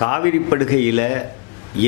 காவிரி படுகையில்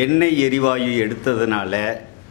எண்ணெய் எரிவாயு எடுத்ததுனால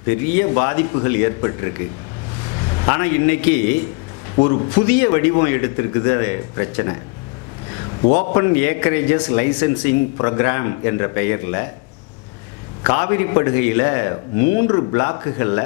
பெரிய பாதிப்புகள் ஏற்பட்டிருக்கு. ஆனால் இன்னைக்கு ஒரு புதிய வடிவம் எடுத்திருக்குது அது பிரச்சனை. ஓப்பன் ஏக்கரேஜஸ் லைசன்சிங் ப்ரோக்ராம் என்ற பெயரில் காவிரி படுகையில் மூன்று பிளாக்குகளில்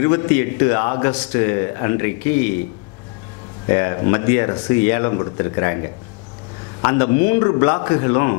இருபத்தி எட்டு ஆகஸ்ட் அன்றைக்கு மத்திய அரசு ஏலம் கொடுத்துருக்குறாங்க. அந்த மூன்று பிளாக்குகளும்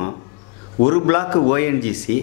ஒரு பிளாக்கு ஓஎன்ஜிசி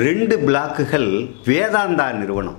ரெண்டு பிளாக்குகள் வேதாந்தா நிறுவனம்.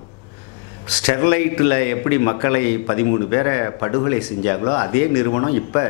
ஸ்டெர்லைட்டில் எப்படி மக்களை பதிமூணு பேரை படுகொலை செஞ்சாங்களோ அதே நிறுவனம் இப்போ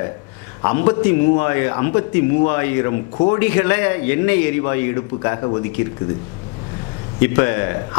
ஐம்பத்தி மூவாய ஐம்பத்தி மூவாயிரம் கோடிகளை எண்ணெய் எரிவாயு எடுப்புக்காக ஒதுக்கியிருக்குது. இப்போ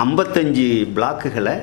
ஐம்பத்தஞ்சு பிளாக்குகளை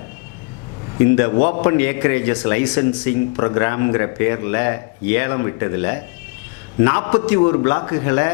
இந்த ஓப்பன் ஏக்கரேஜஸ் லைசன்சிங் ப்ரோக்ராம்ங்கிற பேரில் ஏலம் விட்டதில் நாற்பத்தி ஒரு பிளாக்குகளை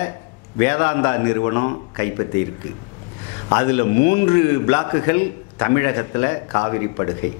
வேதாந்தா நிறுவனம் கைப்பற்றியிருக்கு. அதில் மூன்று பிளாக்குகள் தமிழகத்தில் காவிரி படுகை.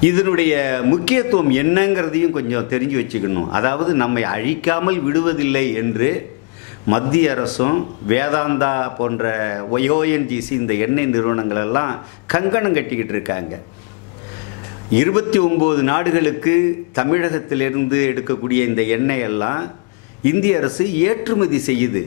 இதனுடைய முக்கியத்துவம் என்னங்கிறதையும் கொஞ்சம் தெரிஞ்சு வச்சுக்கணும். அதாவது நம்மை அழிக்காமல் விடுவதில்லை என்று மத்திய அரசும் வேதாந்தா போன்ற ஒயோஎன்ஜிசி இந்த எண்ணெய் நிறுவனங்களெல்லாம் கங்கணம் கட்டிக்கிட்டு இருக்காங்க. இருபத்தி ஒம்பது நாடுகளுக்கு தமிழகத்திலிருந்து எடுக்கக்கூடிய இந்த எண்ணெய் எல்லாம் இந்திய அரசு ஏற்றுமதி செய்யுது.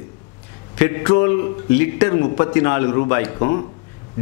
பெட்ரோல் லிட்டர் முப்பத்தி நாலு ரூபாய்க்கும்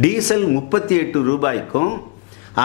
டீசல் முப்பத்தி எட்டு ரூபாய்க்கும்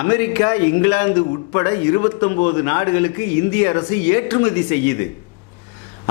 அமெரிக்கா இங்கிலாந்து உட்பட இருபத்தொம்போது நாடுகளுக்கு இந்திய அரசு ஏற்றுமதி செய்யுது.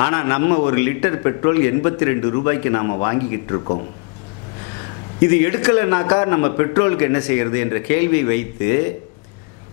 ஆனால் நம்ம ஒரு லிட்டர் பெட்ரோல் எண்பத்தி ரெண்டு ரூபாய்க்கு நாம் வாங்கிக்கிட்டு இருக்கோம். இது எடுக்கலைனாக்கா நம்ம பெட்ரோலுக்கு என்ன செய்கிறது என்ற கேள்வியை வைத்து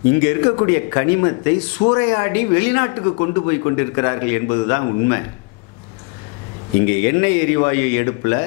இங்கே இருக்கக்கூடிய கனிமத்தை சூறையாடி வெளிநாட்டுக்கு கொண்டு போய் கொண்டிருக்கிறார்கள் என்பதுதான் உண்மை. இங்கே எண்ணெய் எரிவாயு எடுப்பில்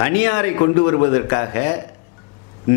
தனியாரை கொண்டு வருவதற்காக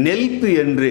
நெல்ப் என்று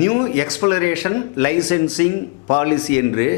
நியூ எக்ஸ்ப்ளரேஷன் லைசன்சிங் பாலிசி என்று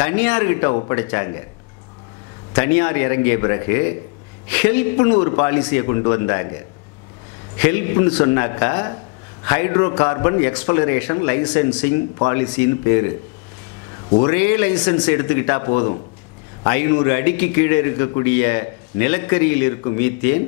தனியார்கிட்ட ஒப்படைச்சாங்க. தனியார் இறங்கிய பிறகு ஹெல்ப்னு ஒரு பாலிசியை கொண்டு வந்தாங்க. ஹெல்ப்னு சொன்னாக்கா ஹைட்ரோ கார்பன் எக்ஸ்ப்ளரேஷன் லைசன்சிங் பாலிசின்னு பேர். ஒரே லைசன்ஸ் எடுத்துக்கிட்டால் போதும். ஐநூறு அடிக்கு கீழே இருக்கக்கூடிய நிலக்கரியில் இருக்கும் மீத்தேன்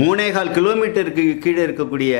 மூணேகால் கிலோமீட்டருக்கு கீழே இருக்கக்கூடிய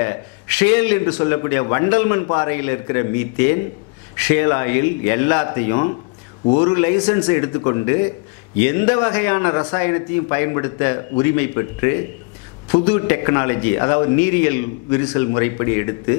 ஷேல் என்று சொல்லக்கூடிய வண்டல்மண் பாறையில் இருக்கிற மீத்தேன் ஷேல் ஆயில் எல்லாத்தையும் ஒரு லைசன்ஸ் எடுத்துக்கொண்டு எந்த வகையான ரசாயனத்தையும் பயன்படுத்த உரிமை பெற்று புது டெக்னாலஜி அதாவது நீரியல் விரிசல் முறைப்படி எடுத்து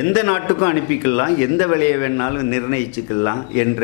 எந்த நாட்டுக்கும் அனுப்பிக்கலாம் எந்த விலையை வேணாலும் நிர்ணயிச்சுக்கலாம் என்ற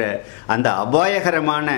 அந்த அபாயகரமான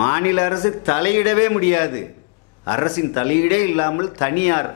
மாநில அரசு தலையிடவே முடியாது. அரசின் தலையீடே இல்லாமல் தனியார்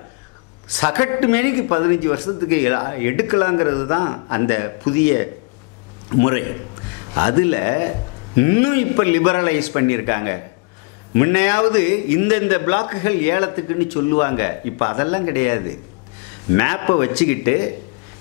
சகட்டு மேனிக்கு பதினஞ்சு வருஷத்துக்கு எடுக்கலாங்கிறது தான் அந்த புதிய முறை. அதில் இன்னும் இப்போ லிபரலைஸ் பண்ணியிருக்காங்க. முன்னையாவது இந்தந்த பிளாக்குகள் ஏலத்துக்குன்னு சொல்லுவாங்க. இப்போ அதெல்லாம் கிடையாது. மேப்பை வச்சுக்கிட்டு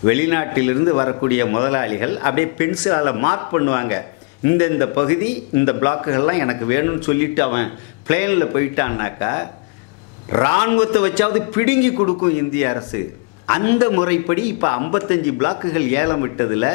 வெளிநாட்டிலிருந்து வரக்கூடிய முதலாளிகள் அப்படியே பென்சிலால் மார்க் பண்ணுவாங்க. இந்த இந்த பகுதி இந்த பிளாக்குகள்லாம் எனக்கு வேணும்னு சொல்லிட்டு அவன் பிளேனில் போயிட்டான்னாக்கா இராணுவத்தை வச்சாவது பிடுங்கி கொடுக்கும் இந்திய அரசு. அந்த முறைப்படி இப்போ ஐம்பத்தஞ்சு பிளாக்குகள் ஏலம் விட்டதில்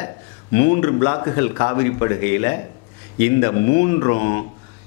மூன்று பிளாக்குகள் காவிரி படுகையில் இந்த மூன்றும்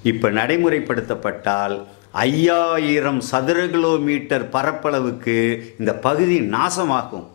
இப்போ நடைமுறைப்படுத்தப்பட்டால் ஐயாயிரம் சதுர கிலோமீட்டர் பரப்பளவுக்கு இந்த பகுதி நாசமாகும்.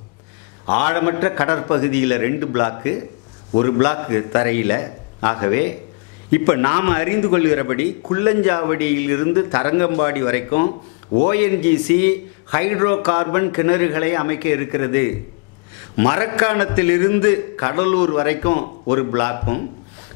ஆழமற்ற கடற்பகுதியில் ரெண்டு பிளாக்கு ஒரு பிளாக்கு தரையில். ஆகவே இப்போ நாம் அறிந்து கொள்கிறபடி குள்ளஞ்சாவடியிலிருந்து தரங்கம்பாடி வரைக்கும் ஓஎன்ஜிசி ஹைட்ரோ கார்பன் கிணறுகளை அமைக்க இருக்கிறது. மரக்காணத்திலிருந்து கடலூர் வரைக்கும் ஒரு பிளாக்கும்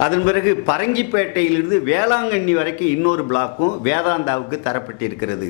அதன் பிறகு பரங்கிப்பேட்டையிலிருந்து வேளாங்கண்ணி வரைக்கும் இன்னொரு பிளாக்கும் வேதாந்தாவுக்கு தரப்பட்டிருக்கிறது.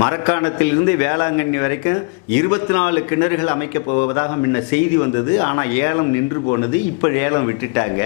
மரக்காணத்திலிருந்து வேளாங்கண்ணி வரைக்கும் இருபத்தி நாலு கிணறுகள் அமைக்கப் போவதாக முன்ன செய்தி வந்தது. ஆனால் ஏலம் நின்று போனது. இப்போ ஏலம் விட்டுட்டாங்க.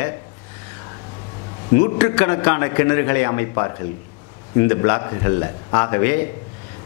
நூற்றுக்கணக்கான கிணறுகளை அமைப்பார்கள் இந்த பிளாக்குகளில். ஆகவே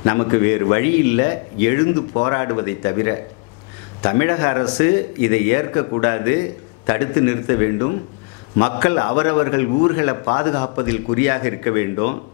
நமக்கு வேறு வழி இல்லை. எழுந்து போராடுவதை தவிர தமிழக அரசு இதை ஏற்கக்கூடாது. தடுத்து நிறுத்த வேண்டும். மக்கள் அவரவர்கள் ஊர்களை பாதுகாப்பதில் குறியாக இருக்க வேண்டும்.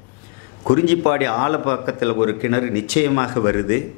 குறிஞ்சிப்பாடி ஆலப்பாக்கத்தில் ஒரு கிணறு நிச்சயமாக வருது.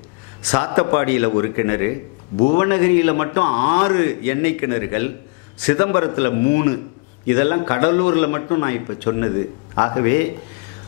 சாத்தப்பாடியில் ஒரு கிணறு. புவனகிரியில் மட்டும் ஆறு எண்ணெய் கிணறுகள். சிதம்பரத்தில் மூணு. இதெல்லாம் கடலூரில் மட்டும் நான் இப்போ சொன்னது. ஆகவே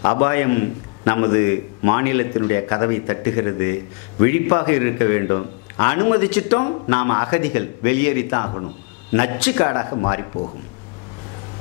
அபாயம் நமது மாநிலத்தினுடைய கதவை தட்டுகிறது. விழிப்பாக இருக்க வேண்டும். அனுமதிச்சிட்டோம் நாம் அகதிகள் வெளியேறித்தான் ஆகணும். நச்சு காடாக மாறிப்போகும்.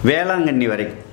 வேளாங்கண்ணி வரைக்கும்.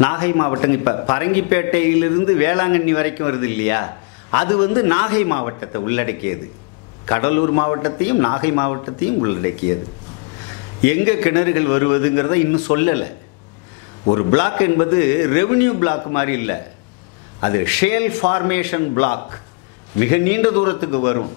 நாகை மாவட்டம் இப்போ பரங்கிப்பேட்டையிலிருந்து வேளாங்கண்ணி வரைக்கும் வருது இல்லையா? அது வந்து நாகை மாவட்டத்தை உள்ளடக்கியது. கடலூர் மாவட்டத்தையும் நாகை மாவட்டத்தையும் உள்ளடக்கியது. எங்கே கிணறுகள் வருவதுங்கிறத இன்னும் சொல்லலை. ஒரு பிளாக் என்பது ரெவன்யூ பிளாக் மாதிரி இல்லை. அது ஷேல் ஃபார்மேஷன் பிளாக் மிக நீண்ட தூரத்துக்கு வரும்.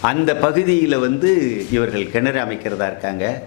அந்த பகுதியில் வந்து இவர்கள் கிணறு அமைக்கிறதா இருக்காங்க.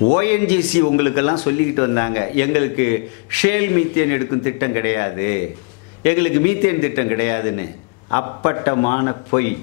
ஓஎன்ஜிசி உங்களுக்கெல்லாம் சொல்லிக்கிட்டு வந்தாங்க எங்களுக்கு ஷேல் மீத்தேன் எடுக்கும் திட்டம் கிடையாது எங்களுக்கு மீத்தேன் திட்டம் கிடையாதுன்னு. அப்பட்டமான பொய்.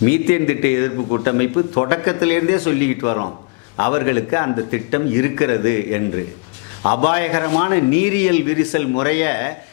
மீத்தேன் திட்ட எதிர்ப்பு கூட்டமைப்பு தொடக்கத்திலேருந்தே சொல்லிக்கிட்டு வரோம் அவர்களுக்கு அந்த திட்டம் இருக்கிறது என்று. அபாயகரமான நீரியல் விரிசல் முறையை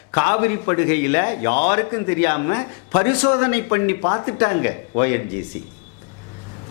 காவிரி படுகையில் யாருக்கும் தெரியாமல் பரிசோதனை பண்ணி பார்த்துட்டாங்க ஓஎன்ஜிசி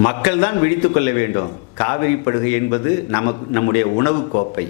மக்கள் தான் விழித்து கொள்ள வேண்டும். காவிரி படுகை என்பது நமக்கு நம்முடைய உணவு கோப்பை.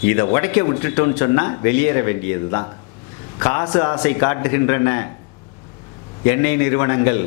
இதை உடைக்க விட்டுட்டோன்னு சொன்னால் வெளியேற வேண்டியது தான் காசு ஆசை காட்டுகின்றன. எண்ணெய் நிறுவனங்கள்.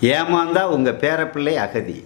ஏமாந்தா உங்கள் பேரப்பிள்ளை அகதி.